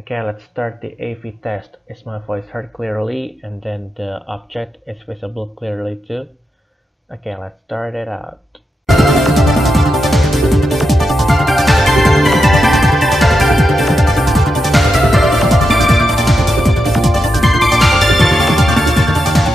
Okay, let's start the AV test. Is my voice heard clearly and then the object is visible clearly too? Okay, let's start it out.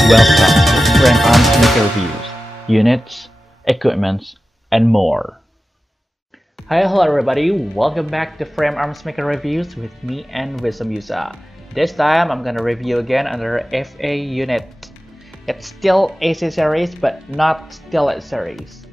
Welcome to Frame Arms Reviews, units, equipments, and more. Hi, hello everybody, welcome back to Frame Arms Maker Reviews with me and Wisdom Yusa. This time I'm gonna review again another FA unit. It's still AC series but not Stylet series.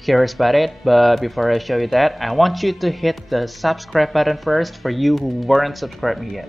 Curious about it, but before I show you that, I want you to hit the subscribe button first for you who weren't subscribing yet.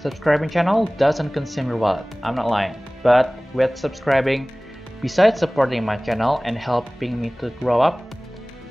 Subscribing channel doesn't consume your wallet, I'm not lying. But with subscribing, besides supporting my channel and helping me to grow up,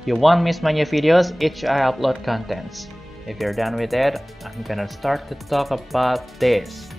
you won't miss my new videos each I upload contents. If you're done with it, I'm gonna start to talk about this.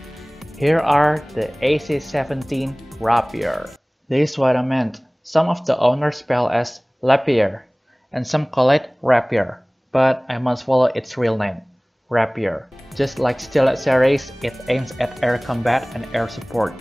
Here are the AC-17 Rapier. This is what I meant. Some of the owners spell as Lapier, and some call it Rapier, but I must follow its real name, Rapier. Just like Stylet series, it aims at air combat and air support.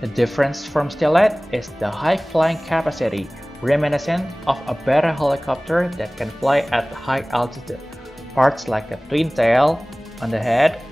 The difference from Stylet is the high flying capacity, reminiscent of a better helicopter that can fly at high altitude. Parts like a twin tail on the head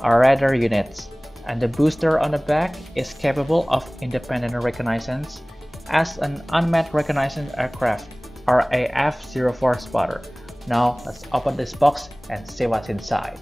are radar units, and the booster on the back is capable of independent reconnaissance as an unmanned reconnaissance aircraft or AF-04 spotter. Now let's open this box and see what's inside.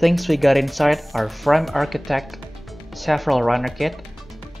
Things we got inside are frame architect, several runner kit,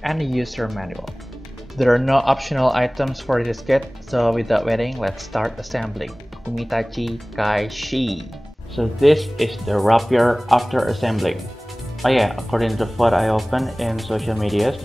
and a user manual. There are no optional items for this kit, so without waiting, let's start assembling. Kumitate Kaishi. So this is the rapier after assembling. Oh yeah, according to what I opened in social medias,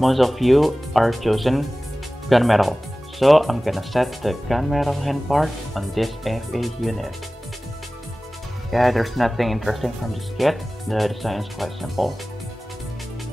most of you are chosen gunmetal. So I'm gonna set the gunmetal hand part on this FA unit. Yeah, there's nothing interesting from this kit. The design is quite simple.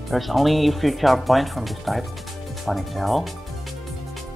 There's only a few sharp points from this type. Ponytail,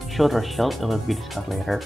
shoulder shield, it will be discussed later,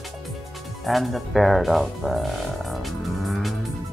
and a pair of um,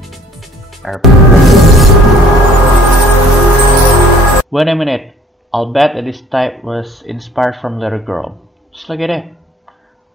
Wait a minute, I'll bet that this type was inspired from Little Girl. Just look at it.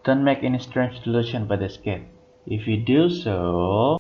Don't make any strange delusion by this kit. If you do so...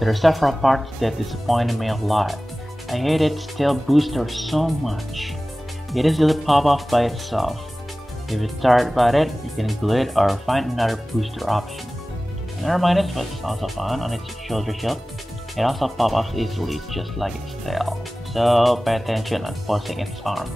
There are several parts that disappointed me a lot. I hated steel booster so much. It easily pop off by itself. If you thought about it, you can glue it or find another booster option. Another minus was also found on its shoulder shield. It also pop off easily just like its tail, so pay attention on posing its arm.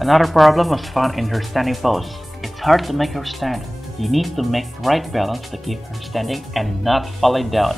Another problem was found in her standing pose. It's hard to make her stand. You need to make the right balance to keep her standing and not falling down.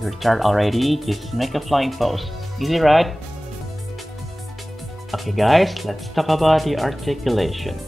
You're tired already, just make a flying pose. Easy right? Okay guys, let's talk about the articulation.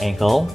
Ankle.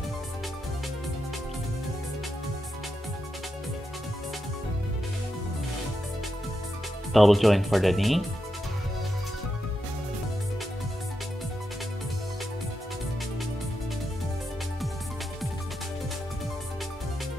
Double joint for the knee.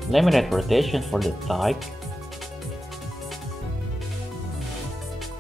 Limited rotation for the thigh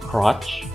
crotch.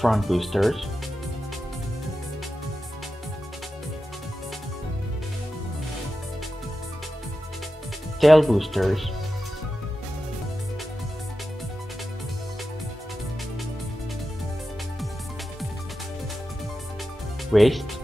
Front boosters. Tail boosters waist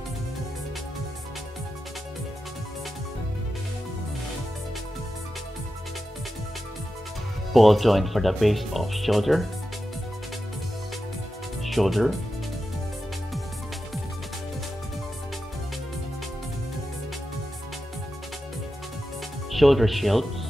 ball joint for the base of shoulder, shoulder, shoulder shields,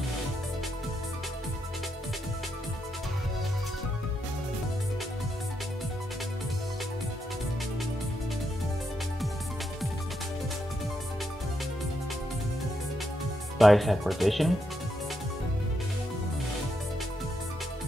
bicep rotation,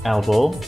elbow,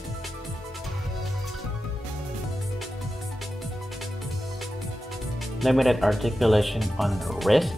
limited articulation on the wrist,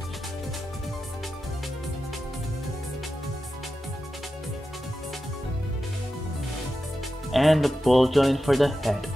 and the ball joint for the head.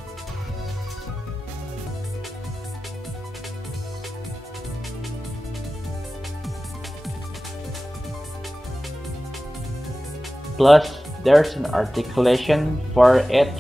Plus, there's an articulation for its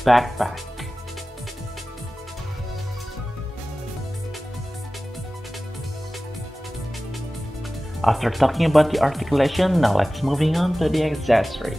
backpack. After talking about the articulation, now let's moving on to the accessories.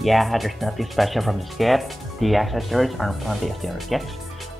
Yeah, there's nothing special from this kit. The accessories aren't plenty as the other kits.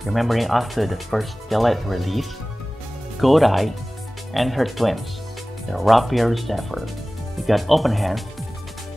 Remembering also the first Stylet release, Godai, and her twins, the Rapier Zephyr. We got open hands,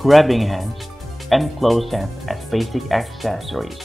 grabbing hands, and closed hands as basic accessories.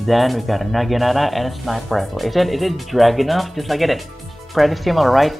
Then we got a Naginata and a sniper rifle. Is it is it drag enough? Just like it. Pretty similar, right?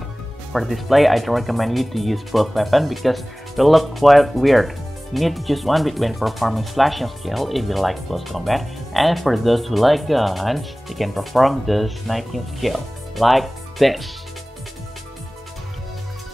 For display, I don't recommend you to use both weapons because they look quite weird. You need to choose one between performing slashing skill if you like close combat, and for those who like guns, you can perform the sniping skill, like this.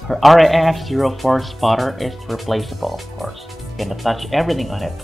Her RAF-04 spotter is replaceable, of course You can attach everything on it.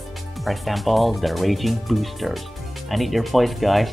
For example, the raging boosters. I need your voice guys.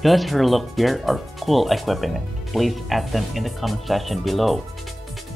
Does her look weird or cool equipping it? Please add them in the comment section below.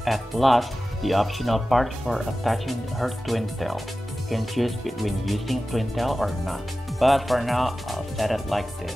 At last, the optional part for attaching her twin tail. You can choose between using twin tail or not. But for now, I'll set it like this.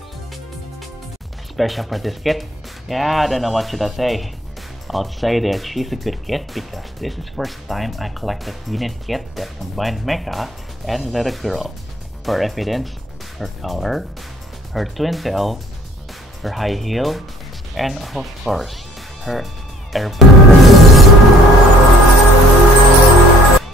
Special for this kit? Yeah, I don't know what should I say. I'll say that she's a good kit because this is first time I collected unit kit that combined mecha and little girl. For evidence, her color, her twin tail, her high heel, and of course, her airplane.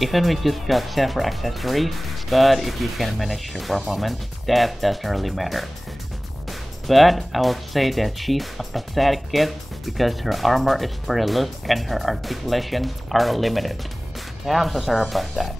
Even we just got several accessories, but if you can manage your performance, that doesn't really matter. But I would say that she's a pathetic kid because her armor is pretty loose and her articulations are limited. I'm so sorry about that.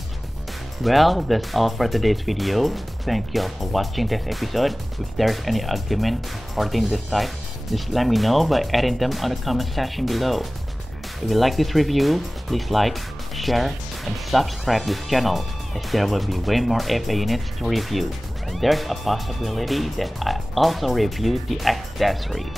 Well, that's all for today's video. Thank you all for watching this episode. If there's any argument supporting this site, just let me know by adding them on the comment section below. If you like this review, please like, share, and subscribe this channel as there will be way more FA units to review there's a possibility that I also review the accessories.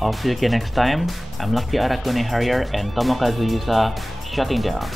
I'll see you again next time. I'm Luky Arakune Harrier and Tomokazu Yusa shutting down.